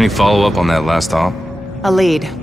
Any follow-up on that last op? A lead.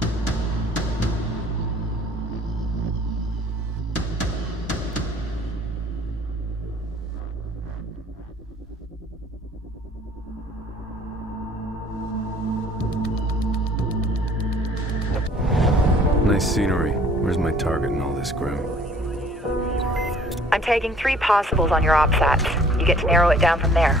Possibles on your OPSAT. You get to narrow it down from there.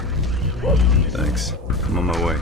Thanks. I'm on my way.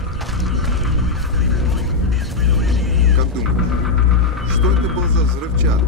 Как думаешь, что это был за взрывчатка?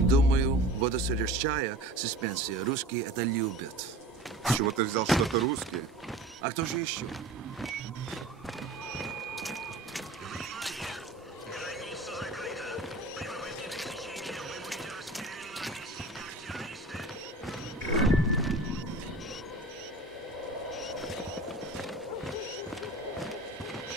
Думаю, водосодержащая суспенсия. Русские это любят. Чего ты взял, что это русские? А кто же еще?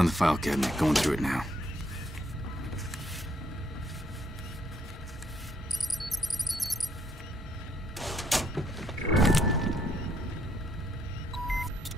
Found the file cabinet, going through it now.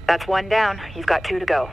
That's one down. You've got two to go.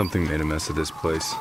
Something made a mess of this place.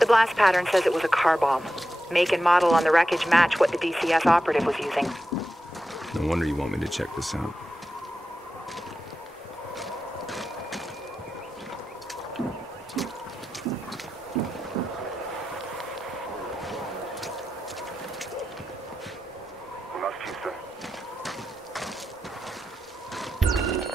The blast pattern says it was a car bomb. Make and model on the wreckage match what the DCS operative was using. No wonder you want me to check this out.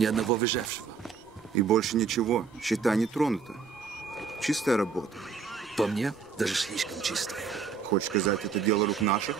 Ни одного выжившего. И больше ничего. Счета не тронута. Чистая работа. По мне, даже слишком чистая. Хочешь сказать, это дело рук наших?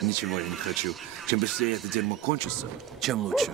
Ничего я не хочу. Чем быстрее это дерьмо кончится, чем лучше.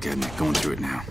The file cabinet. Going through it now.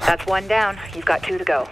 That's one down. You've got two to go.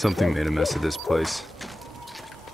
Something made a mess of this place.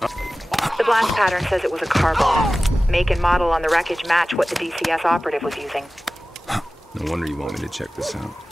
The blast pattern says it was a car bomb. Make and model on the wreckage match what the DCS operative was using. No wonder you want me to check this out.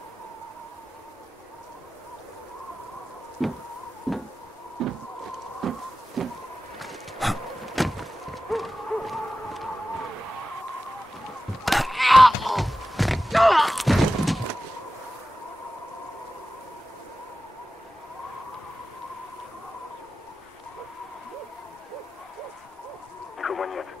when you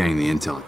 getting the intel.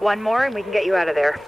One more and we can get you out of there.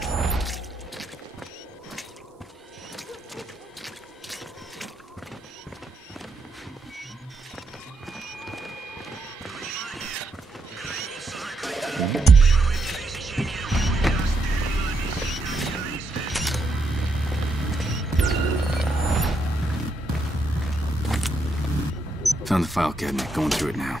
file cabinet. Going through it now.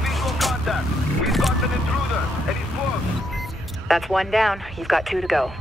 Visual contact. We've got an intruder, and he's close. That's one down. You've got two to go.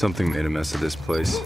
Something made a mess of this place.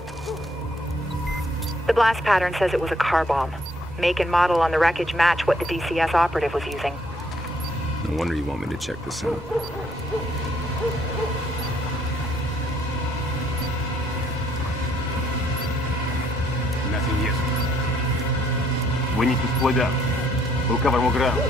The blast pattern says it was a car bomb. Make and model on the wreckage match what the DCS operative was using. No wonder you want me to check this out. Nothing yet. We need to split up. We'll cover more ground.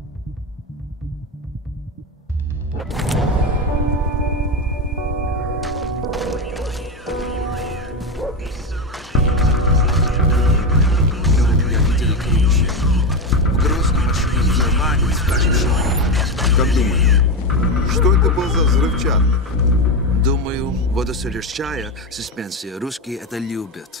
Думаю, водосодержащая суспенсия русские это любят.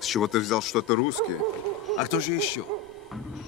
С чего ты взял, что это русские? А кто же еще?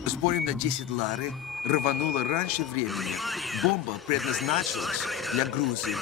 Спорим на 10 лары, рвануло раньше времени. Бомба предназначилась для Грузии.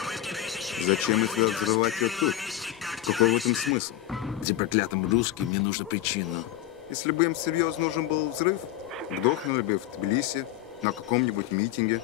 Зачем их взрывать ее тут? Какой в этом смысл? Где проклятым русским мне нужна причина. Если бы им серьезно нужен был взрыв, вдохнули бы в Тбилиси на каком-нибудь митинге.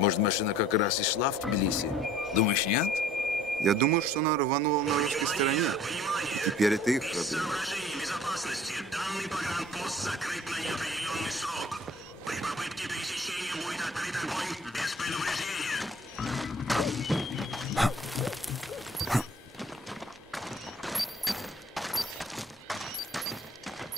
Может, машина как раз и шла в Тбилиси? Думаешь, нет? Я думаю, что она рванула на русской стороне. И теперь это их проблема.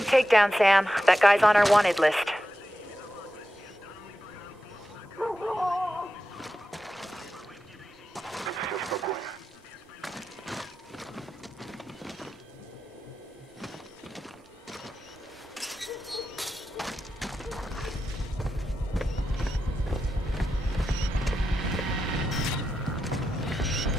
Good takedown, Sam. That guy's on our wanted list.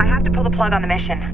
I have to pull the plug on the mission.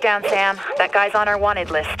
Takedown, Sam. That guy's on our wanted list.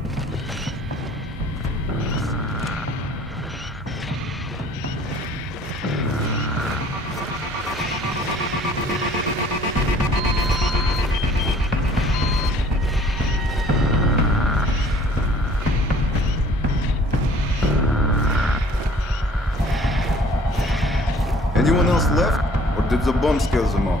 The bomb scare them all?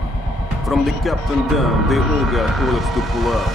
From the captain down, they all got orders to pull out.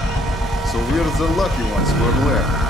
So we're the lucky ones who are left.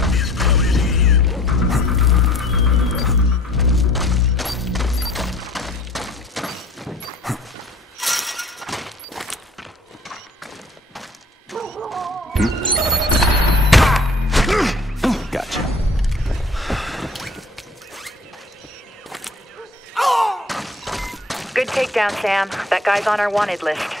down, Sam. That guy's on our wanted list.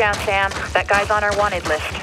down, Sam. That guy's on our wanted list.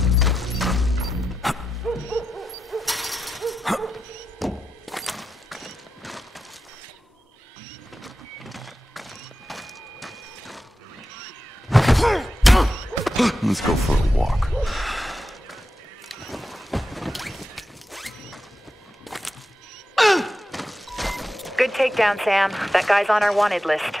takedown, Sam. That guy's on our wanted list.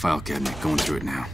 File cabinet. Going through it now.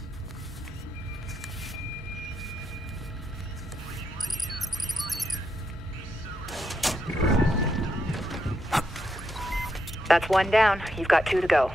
That's one down. You've got two to go.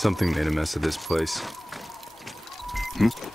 Something made a mess of this place.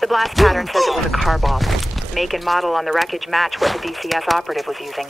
The blast pattern says it was a car bomb. Make and model on the wreckage match what the DCS operative was using.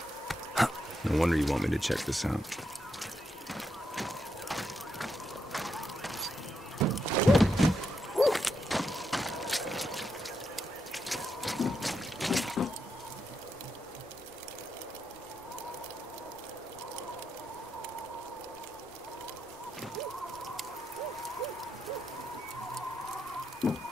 No wonder you want me to check this out.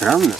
Странно.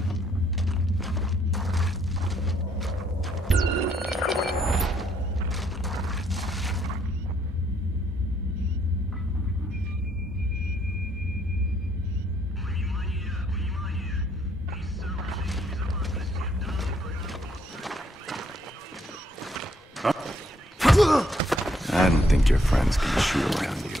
Around you.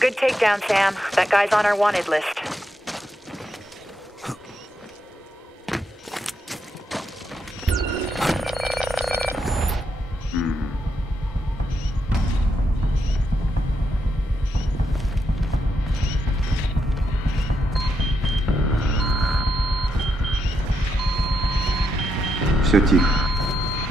Good takedown, Sam. That guy's on our wanted list.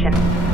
Aborting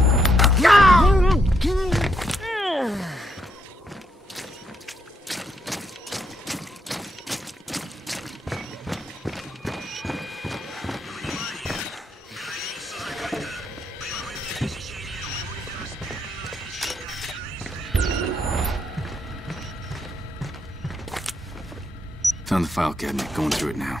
cabinet. Going through it now.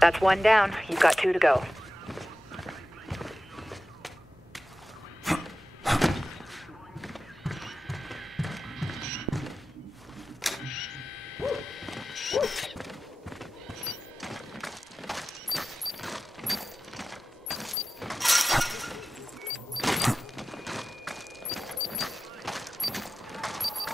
That's one down. You've got two to go.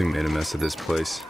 Something made a mess of this place.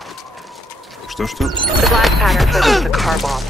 Что-что? The blast pattern says it was a car bomb.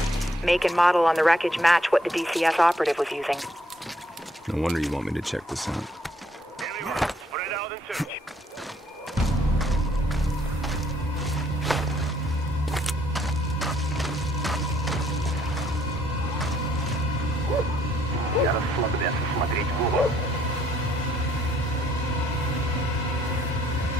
Make and model on the wreckage match what the DCS operative was using. No wonder you want me to check this out.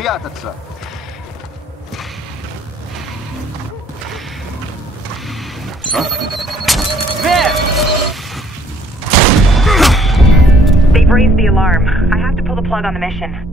Хватит прятаться! They've raised the alarm. I have to pull the plug on the mission.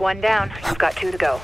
One down. You've got two to go.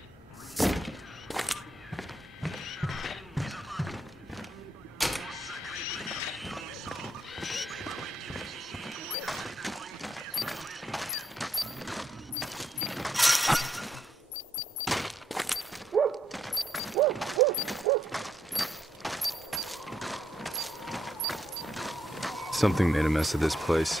Something made a mess of this place.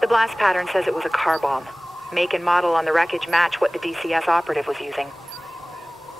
The blast pattern says it was a car bomb. Make and model on the wreckage match what the DCS operative was using.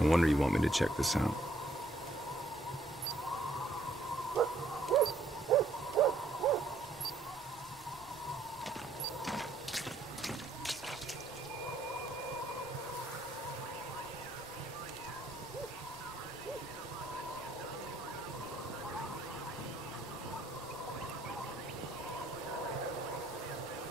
No wonder you want me to check this out.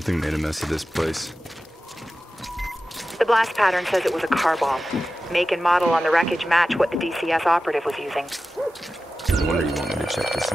Something made a mess of this place. The blast pattern says it was a car bomb. Make and model on the wreckage match what the DCS operative was using. No wonder you want me to check this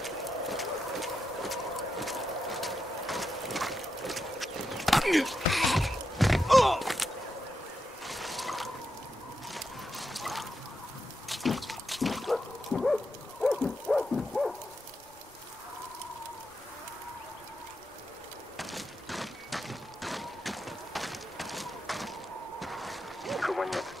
when you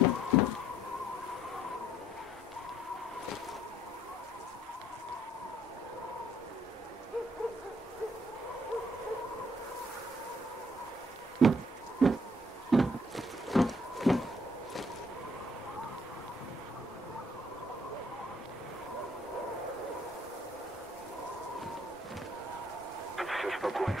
Spokojna.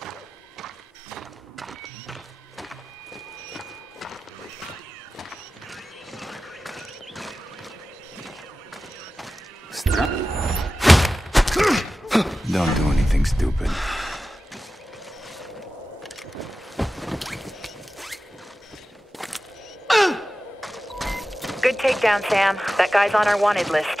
Down, Sam. That guy's on our wanted list.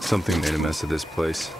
Something made a mess of this place.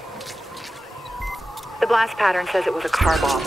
Blast pattern says it was a car bomb.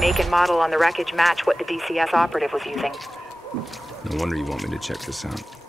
Make and model on the wreckage match what the DCS operative was using. No wonder you want me to check this out.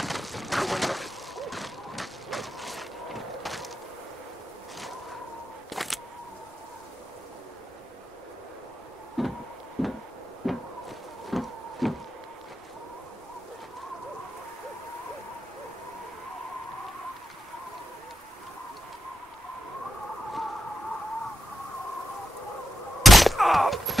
Stop!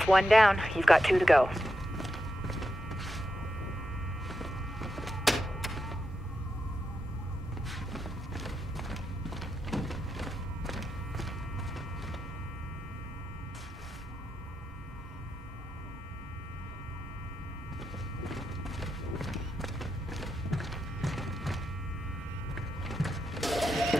That's one down. You've got two to go.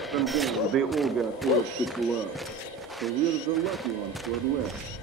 From the captain down, they all got orders to pull out. So we're the lucky ones who are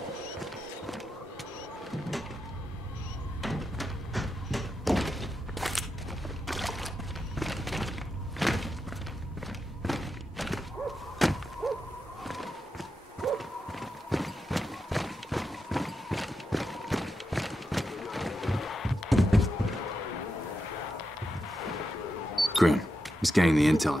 Grim, I'm the intel.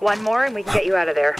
One more and we can get you out of there.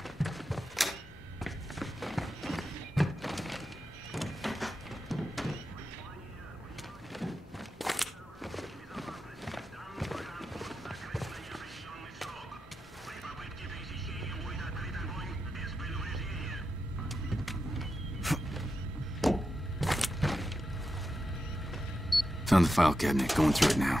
File cabinet, going through it now.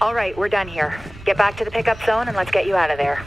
All right, we're done here. Get back to the pickup zone and let's get you out of there.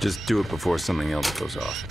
Just do it before something else goes off.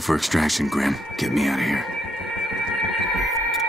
For extraction, Grim. Get me out of here.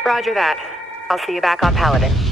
Roger that. I'll see you back on Paladin.